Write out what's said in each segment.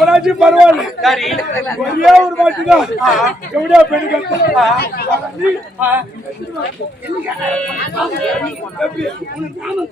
அவராச்சும் பரவாயில்ல ஒரே ஒரு வாட்டி தான். எப்படியா பெண்கள் உனக்கு நாமம்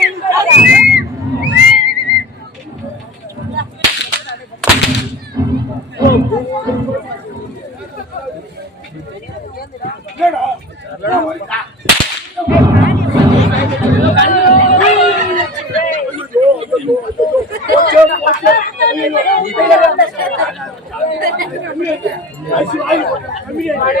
கம்மி அதனால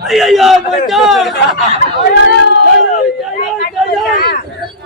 நான் நாமம் கொடுத்துறேன் எப்படியா பையா சொன்னானே அவன் மயிலும் பாவாயா ஐயோ மச்சான் மச்சான்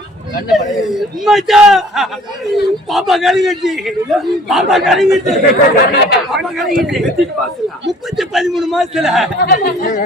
பாப்பா கலங்கிச்சு பாப்பா கலங்கிச்சு பாப்பா கலங்கிச்சு முப்பத்தி பதிமூணு மாசத்துல.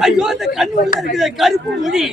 ஐயோ அந்த கண் உள்ள இருக்கிற கருப்பு முடி.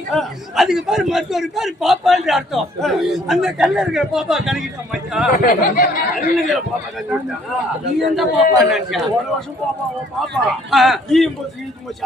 அதுக்கு பேரு மற்றொரு பேரு பாப்பான்ற அர்த்தம். அந்த கண்ணுல இருக்கிற பாப்பா கண்ணுல இருக்கிற பாப்பா நீ எந்த பாப்பா நினைச்சா போன வருஷம் பாப்பா பாப்பா. போச்சு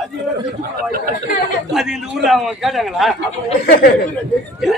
அது இந்த ஊர்ல அவங்க கேட்டாங்களா?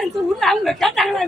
இந்த ஊர்ல அவங்க கேட்டாங்களா?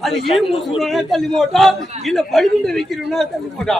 அது ஏன் சொல்லுனா தள்ளி போட்டா இல்ல பழுகுண்டு வைக்கிறோம்னா தள்ளி போட்டா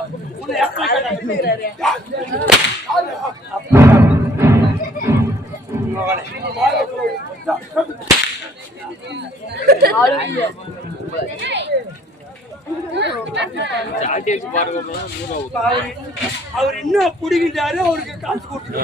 அவரு- என்ன குடிக்கிட்டாரு அவருக்கு காசு கொடுத்துட்டு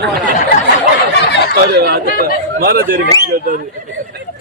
இருக்கு கேட்டாரு. போறாரு.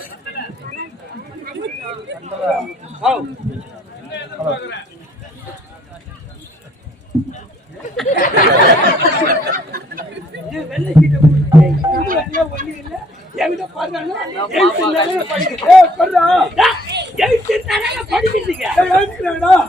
ஏய்டா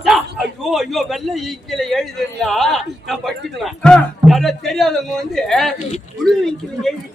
டா, ஐயோ ஐயோ வெள்ளை ஈக்கில எழுதுனா நான் படிச்சுடுவேன் யாரோ தெரியாதவங்க வந்து புழு ஈக்கில எழுதி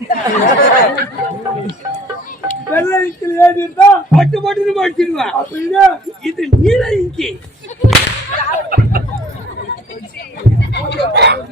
வெள்ளை இங்கில் ஏறி இருந்தா பட்டு பட்டுன்னு படிச்சிடுவேன் அப்படின்னா இது நீல இங்கி.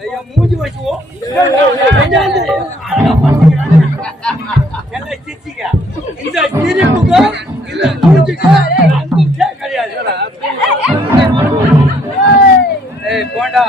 ஐயா மூஞ்சி வச்சுவோம் எல்லாம் சிரிச்சிக்க? இந்த சிரிப்புக்கு இந்த மூஞ்சிக்கும் அந்தே கிடையாது. போண்டா.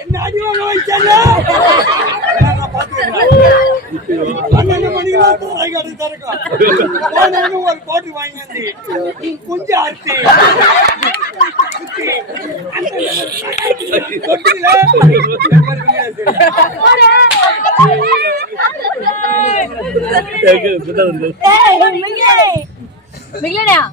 என்ன அடி வாங்க வச்சாங்க பன்னெண்டு மணிக்கெல்லாம் தரை கடை திறக்கும். ஒரு கோட்டு வாங்கி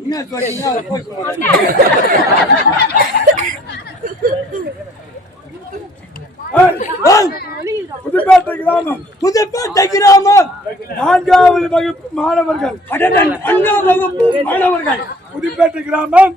என்ன சொல்றீங்க புதுப்பேட்டை கிராமம். புதுப்பேட்டை கிராமம். நான்காவது வகுப்பு மாணவர்கள். அடடன் அண்ணா வகுப்பு மாணவர்கள். புதுப்பேட்டை கிராமம்.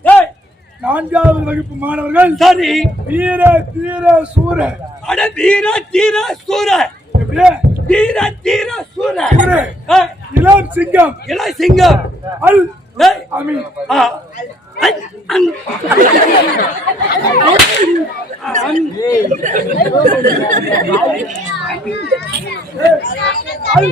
நான்காவது வகுப்பு மாணவர்கள். சரி. வீர தீர சூர. அட வீர தீர சூர. தீர தீர சூர. இளம் சிங்கம். இள சிங்கம். அல் அமீன்.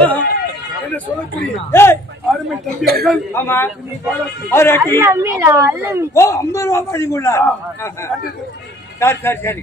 ஆ. சொல்லக்கூடிய அருமை தம்பி அவர்கள் ஆமா ஓ ஐம்பது ரூபா பாதிக்குள்ள சரி சரி சரி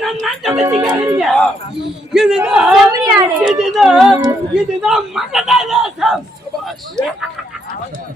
நான் நாட்டை பத்தி கேக்குறீங்க. இதுதான் இதுதான் மகத தேசம்.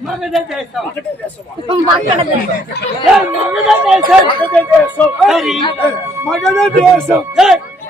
மகத தேசம் மகத தேசம்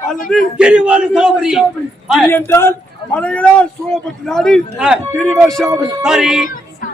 அல்லது கிரிவல இது என்றால் மலைகளால் சூழப்பட்ட நாடு ஆ.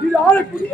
இது ஆளக்கூடிய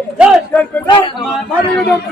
மரகதம்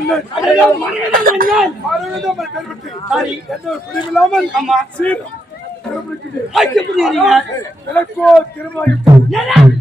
மன்னன் மன்னன் பெற்று சரி. எந்த ஒரு ஆமா. சீரும் புரியுறீங்க விளக்கோ திருமணம்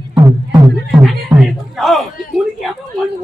உனக்கு மண்ணு?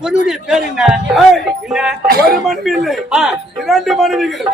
பொண்ணுடைய பேர் என்ன? ஒரு மனைவி இல்லை இரண்டு மனைவிகள்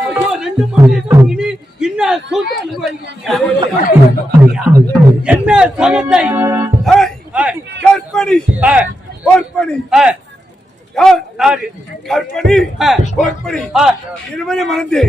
ரெண்டு அனுபவிக்கிறீங்க. என்ன சுகத்தை ஏய், கற்பனை. பொற்பனை? கற்பனை. பொற்பனை. இருவரை மணந்து.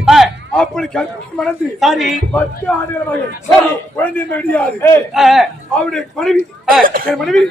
அப்படி கற்பனை மணந்து. சரி. பத்து ஆண்டுகளாக. சரி. குழந்தை முடியாது அவருடைய மனைவி. என் மனைவி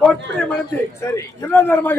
பொற்பனை மணந்து. சரி. இரண்டாயிரமாக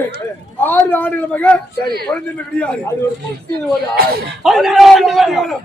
ஆறு ஆண்டுகளாக சரி. குழந்தை முடியாது அது ஒரு பதினாறு ஆண்டுகள்.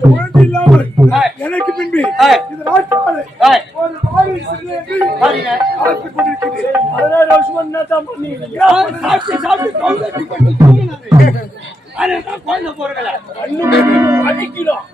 குழந்தை இல்லாமல். எனக்கு பின்பு. இந்த. ஒரு கொண்டிருக்கிறது. வருஷமா சாப்பிட்டு சாப்பிட்டு தூங்கினது. குழந்தை. அடிக்கிறோம்.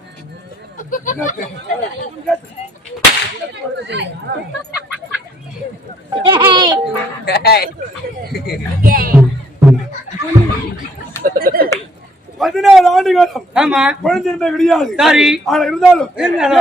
ஆமா. குழந்தை கிடையாது சரி. ஆனா இருந்தாலும்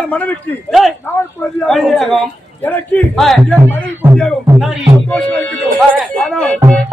மனைவிக்கு. நான் குழந்தையாகும். எனக்கு. என் மனைவி குழந்தையாகும். சந்தோஷமா இருக்கட்டும். ஆனால்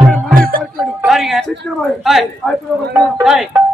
என் மனைவி பார்க்க வேண்டும் சரிங்க சீக்கிரமாக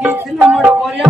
நீ சின்ன மாட போறியா?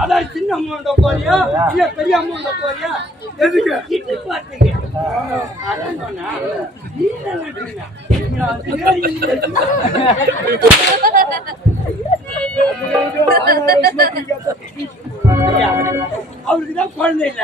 அதான் சின்ன அமௌண்ட போறியா இல்ல பெரிய அமௌண்ட போறியா எதுக்கு கிட்டு பாத்துக்க அதான் சொன்னா நீ குழந்தை இல்ல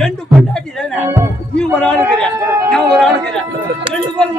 ரெண்டு பொண்டாட்டி தானே நீ ஒரு ஆளுக்கிற நான் ஒரு ஆளுக்கிற ரெண்டு பேரும்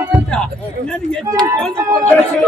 எத்தனை குழந்தை போறது